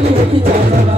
にできたから